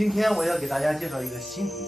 今天我要给大家介绍一个新同学，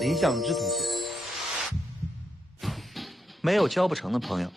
林向之同学。没有交不成的朋友，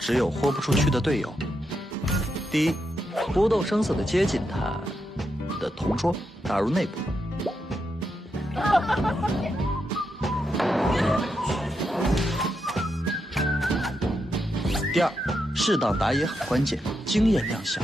只有豁不出去的队友。第一，不动声色的接近他的同桌，打入内部。第二，适当打野很关键，经验亮相，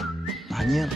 拿捏了。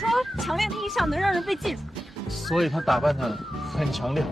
他说强烈的印象能让人被记住，所以他打扮的很强烈。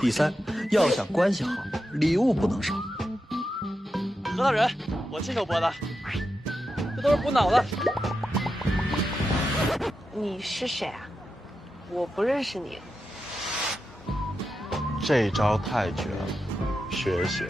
第三，要想关系好，礼物不能少。核桃仁，我亲手剥的，这都是补脑的。你是谁啊？我不认识你。这招太绝了，学学。